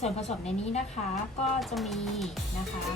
ส่วนผสมในนี้นะคะก็จะมีนะคะ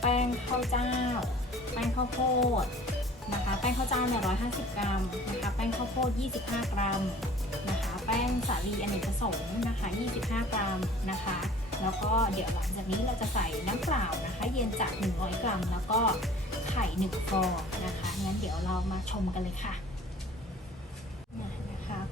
แป้งข้าวเจ้า แป้งข้าวโพดนะคะ แป้งข้าวเจ้าเนี่ย150กรัมนะคะ แป้งข้าวโพด25กรัมนะคะ แป้งสาลีอเนกประสงค์นะคะ25กรัมนะคะ แล้วก็เดี๋ยวหลังจากนี้เราจะใส่น้ำเปล่านะคะ เย็นจาก100กรัม แล้วก็ไข่1ฟองนะคะงั้นเดี๋ยวเรามาชมกันเลยค่ะ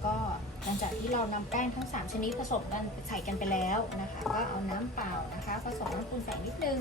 ก็หลังจากที่เรานำแป้งทั้ง 3 ชนิดผสมกันใส่กันไปแล้วนะคะ ก็เอาน้ำเปล่านะคะ ผสมน้ำปูนใส่นิดนึง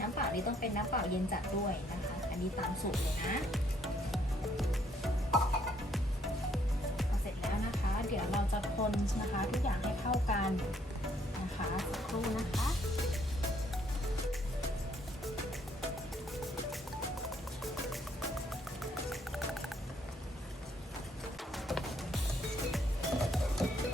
น้ำเปล่านี้ต้องเป็นน้ำเปล่าเย็นจัดด้วยนะคะ อันนี้ตามสูตรเลยนะพอเสร็จแล้วนะคะ เดี๋ยวเราจะคนนะคะทุกอย่างให้เข้ากันนะคะสักครู่นะคะ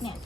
เนี่ยละลาย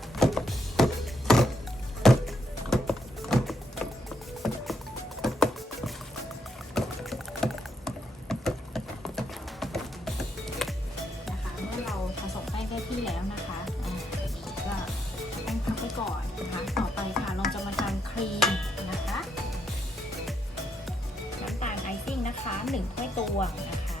หนึ่งถ้วยตวงนะคะ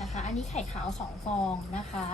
นะคะ อันนี้ไข่ขาวสองฟองนะคะ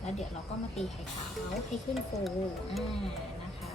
แล้วเดี๋ยวเราก็มาตีไข่ขาวให้ขึ้นฟูอ่านะคะ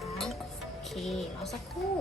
โอเครอสักครู่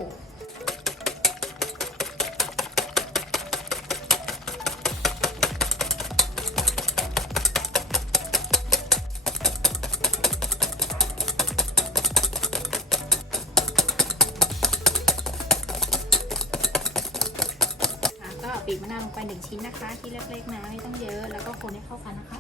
ค่ะก็บีบมะนาวลงไปหนึ่งชิ้นนะคะ ที่เล็กๆนะไม่ต้องเยอะ แล้วก็คนให้เข้ากันนะคะ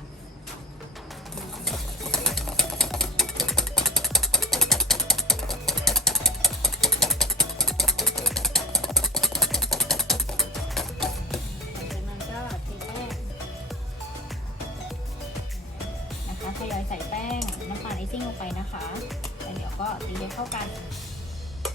จากนั้นก็เทแป้งนะคะทยอยใส่แป้งน้ำตาลไอซิ่งลงไปนะคะแล้วเดี๋ยวก็ตีให้เข้ากัน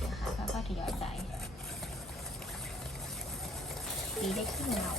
นะคะค่อยๆทยอยใส่ ตีได้ครึ่งเรา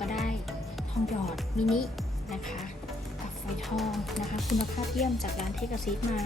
ก็ได้ทองหยอดมินินะคะกับฝอยทองนะคะ คุณภาพเยี่ยมจากร้านเทกซิสมา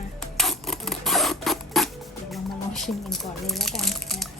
เดี๋ยวเรามาลองชิมกันก่อนเลยแล้วกันนะคะ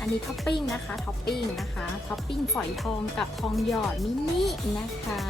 อันนี้ท็อปปิ้งนะคะท็อปปิ้งนะคะท็อปปิ้งฝอยทองกับทองหยอดมินินะคะ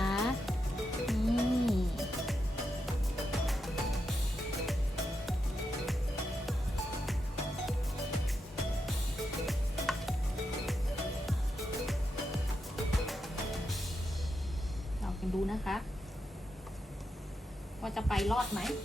ไปรอดไหม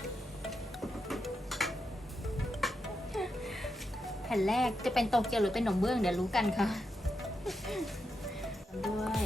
แผ่นแรกจะเป็นโตเกียวหรือเป็นหนมเบื้องเดี๋ยวรู้กันค่ะตามด้วย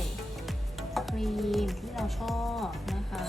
ครีมที่เราชอบนะคะ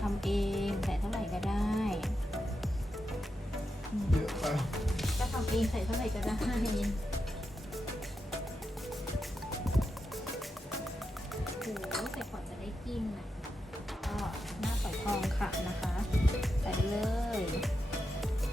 ทำเองใส่เท่าไหร่ก็ได้อืมเยอะไปก็ทำเองใส่เท่าไหร่ก็ได้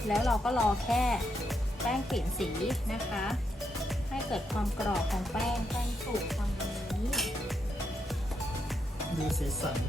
แล้วเราก็รอแค่แป้งเปลี่ยนสีนะคะ ให้เกิดความกรอบของแป้งแป้งสุกทำแบบนี้ดูสีสัน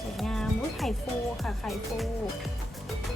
สวยงามอุ้ยไข่ฟูค่ะไข่ฟู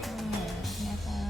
อ่านะคะ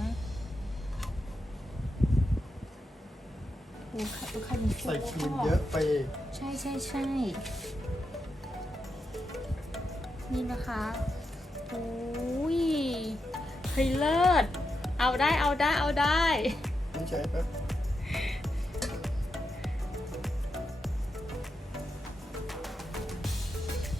โอ้ไข่ไข่มันฟูใส่ครีมพ่เยอะไป ใช่ใช่ใช่นี่นะคะโอ้ย เฮ้ยเลิศ เอาได้เอาได้เอาได้ ไม่ใช่แป๊บ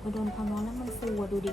พอโดนความร้อนแล้วมันฟูอะดูดิ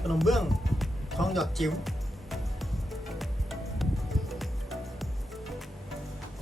ขนมเบื้องทองหยอดจิ๋ว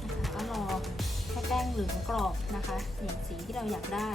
นะคะก็รอให้แป้งเหลืองกรอบนะคะอย่างสีที่เราอยากได้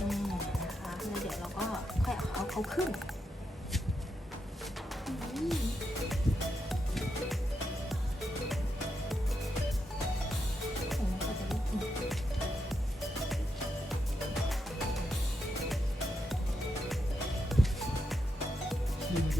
อืมนะคะแล้วเดี๋ยวเราก็ค่อยเอาเขาขึ้น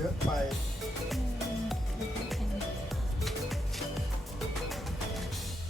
อะไป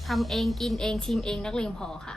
ทำเองกินเองชิมเองนักเลงพอค่ะ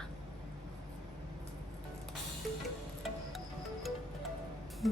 อื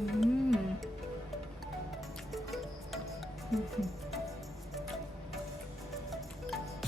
ม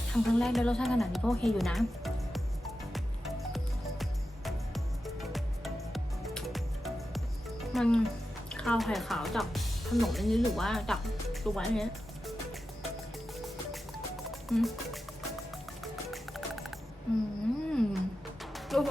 ทำครั้งแรกได้รสชาติขนาดนี้ก็โอเคอยู่นะ มันข้าวไข่ขาวจาก ขนมอันนี้หรือว่าจากตัวอันนี้อืมอืมโอ้โห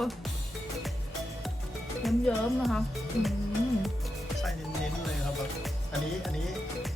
เยิ้มๆนะคะอืม ใส่เน้นๆเลยครับ อันนี้อันนี้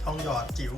ทองหยอดจิ๋ว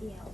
เดียว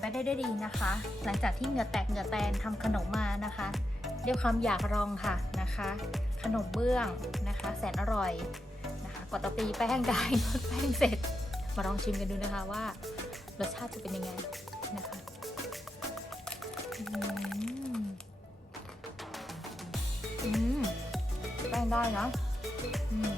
ไปได้ด้วยดีนะคะ หลังจากที่เหงื่อแตกเหงื่อแตนทำขนมมานะคะด้วยความอยากลองค่ะนะคะ ขนมเบื้องนะคะ แสนอร่อยนะคะกว่าจะตีแป้งได้นวดแป้งเสร็จ มาลองชิมกันดูนะคะว่ารสชาติจะเป็นยังไงนะคะอืมแป้งได้นะอืม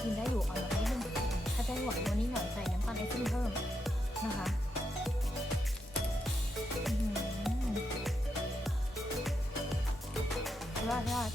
กินได้อยู่อ่อนนิดนึงถ้า ได้หวานวันนี้หน่อยใส่น้ำตาลไอซิ่งเพิ่มนะคะยอดยอด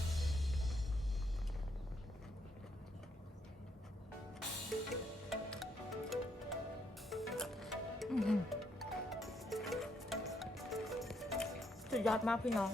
สุดยอดมากพี่น้อง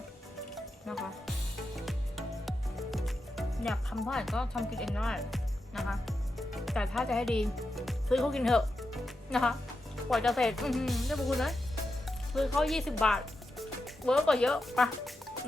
นะคะ อยากทำเท่าไหร่ก็ทำกินเองได้นะคะ แต่ถ้าจะให้ดี ซื้อเขากินเถอะนะคะกว่าจะเสร็จอือหือได้บุญนะซื้อเขา20 บาท เวิร์กกว่าเยอะปะ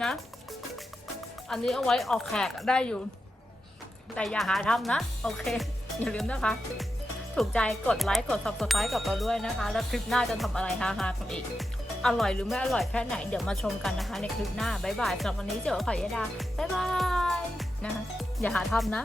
นะ อันนี้เอาไว้ออกแขกได้อยู่ แต่อย่าหาทำนะ โอเค อย่าลืมนะคะ ถูกใจกดไลค์กด subscribe กับเราด้วยนะคะ แล้วคลิปหน้าจะทำอะไรฮาๆกันอีกอร่อยหรือไม่อร่อยแค่ไหนเดี๋ยวมาชมกันนะคะ ในคลิปหน้า บ๊ายบายสำหรับวันนี้เจอขอยยดา บ๊ายบายนะคะอย่าหาทำนะ